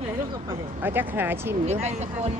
ไหนเราก็ไปเอาจักหาชิ้นอยู่ไปสกล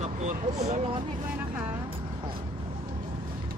สกุลเอาอุ่นร้อนๆให้ด้วยนะคะ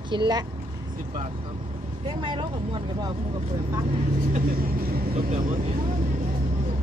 ชิ้นละสิบบาทครับเลี้ยงไม้เรากับมวนกับเราคุณกับเปิดปั๊กจบแบบว่านี้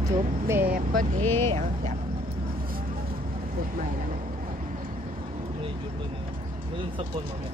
จบแบบพอดีเอาจับกดใหม่แล้วนะนี่หยุดมือนึงมือสกุลมาเนี่ย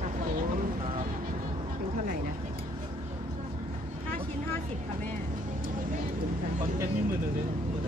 ครับผมครับเป็นเท่าไหร่นะห้าชิ้นห้าสิบค่ะแม่คอนเทนต์มีมือหนึ่งเลยมือไหนเดือนเม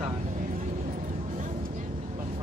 ษาบันไฟ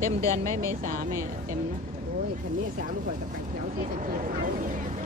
เต็มเดือนไหมเมษาแม่เต็มนะโอ้ยคันนี้สามข่อยกับไปแถวที่สะเกียบเขา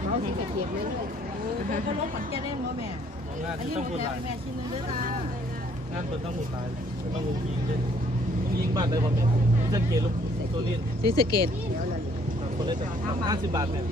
เขาที่สะเกียบไม่เลยก็ลงขอนแก่นได้มั้งแม่งานอันนี้ต้องหมพูดดแล้วลายแม่ชิ้นนึงด้วยจ้างานเปิดทั้งหมดลายต้องวงยิงเลยวงยิงบ้านได้ผมเนี่ยที่จะเกลลูกตัวเลียนซีสะเกียวนั่นคนได้แต่ห้าสิบบาทเนี่ห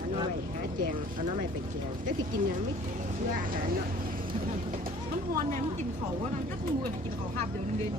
าหน่อยหาแจงเอาน้ำใหม่ไปแจงแต่ที่กินยังไม่เชื่ออาหารเนาะ ว่ามันก็คือมกินเขาภาพเดียวนึงเดียว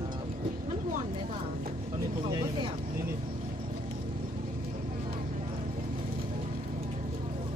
มันหอนเลยจ้ะตอนนี้ผมใหญ่นี่นี่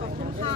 ขอบคุณค่ะ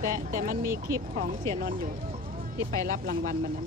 แต่แต่มันมีคลิปของเสียนนอยู่ ที่ไปรับรางวัลวันนั้น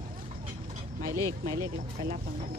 หมายเลขหมายเลขไปรับรางวัล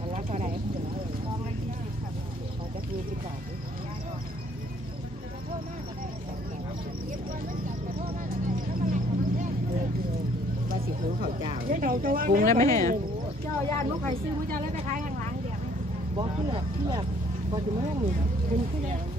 อันละไรเขาจะคือสิบบาทว่าสิหุงข้าวเจ้าปรุงแล้วไหมฮะเจ้าญาติลูกใครซื้อมุ้งจะเล่นไปขายข้างหลังเดี๋ยวบอกเพื่อเพื่อบอกจะไม่มีเป็นขึ้นแล้วเปรีย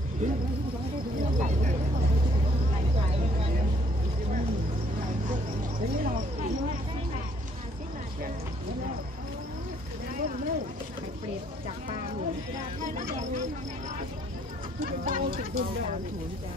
จากปลาเหมือนที่เป็นโตติดดุมสามถุงจ้ะ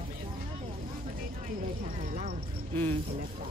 ที่เลยค่ะให้เล่าอืมแล้วจ้ะ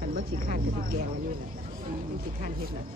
อันว่าสี ข้านกับสีแกงอันนี้นะเป็นสีข้านเฮ็ดนะ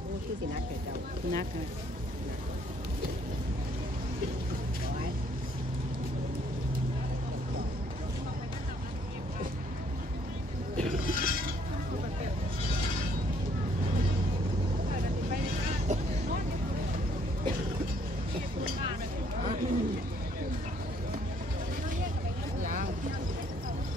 โอ้คือสินัดเกิดเจ้านักค่ะ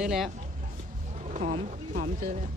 ซื้อแล้ว หอม หอมซื้อแล้ว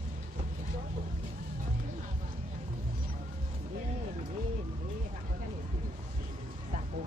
ตาปุ่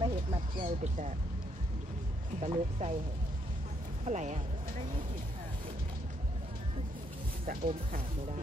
มาเห็ดมัดใจเป็นแต่ตะลุกใจให้เท่าไหร่อะจะอมขาดไม่ได้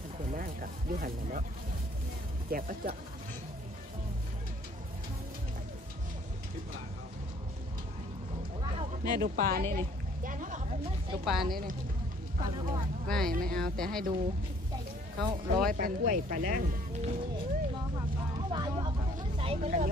มันเป็นนั่งกับยูหันนะเนาะแจกก็เจาะ แม่ดูปลานี่นี่ดูปลานี่นี่ไม่ไม่เอาแต่ให้ดูเขาร้อยปเป็ลานกล้วยปลานั่ง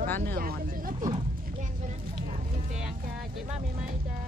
ปลาเนื้ออ่อนแจงจ้าเจ๊บ้าไม่ไหมจ้า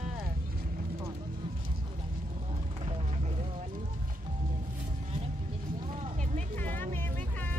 เห็นไหมคะแม่ไหมคะ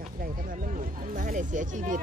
จับได้ทำไมมันมันมาให้ได้เสียชีวิต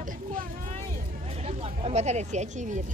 มันมาให้ได้เสียชีวิต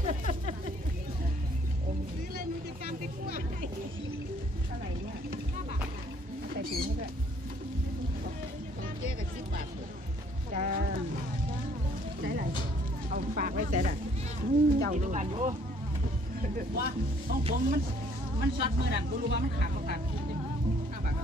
ซื้อเลยหนูจะการไปกล้วยเท่าไหร่เนี่ยใส่ถุงให้ด้วยเจ๊กับสิบบาทจ้าใส่ไหนเอาฝากไว้ใส่ไหนเจ้าลูกว่าของผมมันมันช็อตมือนั่นกูรู้ว่ามันขาดก็ขาดห้าบาท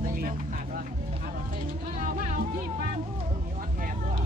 ไม่มีขาดว่าขาดเราเป็นเอามเอาที่ป้ามมีวัดแถบด้วย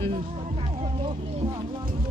อืม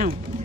No.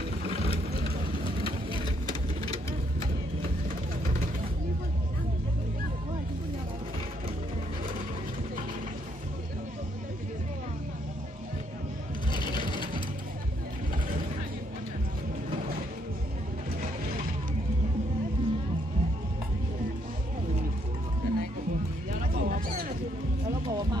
เอ้า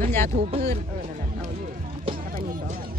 น้ำยาถูพื้นเออนั่นแหละเอาอยู่ถ้าไปนี่สองอัน